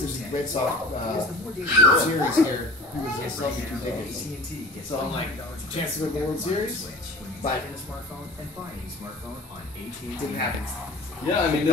this Red Sox uh, World Series here. He was just selling two tickets. So I'm like, chance to win the World Series? But didn't happen. Yeah, I mean,